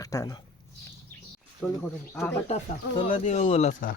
একটা আনো। তোলা দিয়ে ওগুলা চা।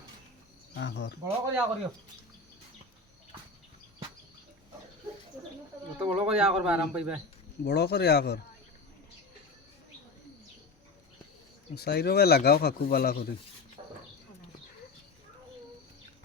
আহর বড় করে আ করিও। তো বড় করে আ করবা আরাম পাইবা। বড় করে। ভাই লাগাও কাকু বালা করে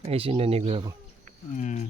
এই চিনে নি গৈ উম,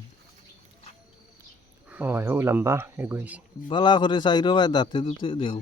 ও হৌ লম্বা এই গৈছে বালা করে ভাই দাঁতে দুতে দেও।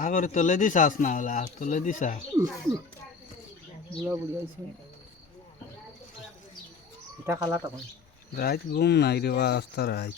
আগরে তোলে দিস আস না হলা তোলে দিস এটা খালা তখন রাত ঘুম নাই রে বা রাস্তা রাত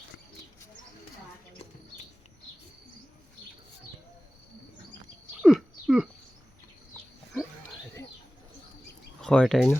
কয়টাই না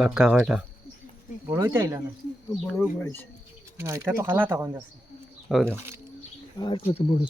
মাক্কা কয়টা? বড় হইতে আইলা না? বড় হইছে। এটা তো খালা তখন যাচ্ছে। আর কত বড়?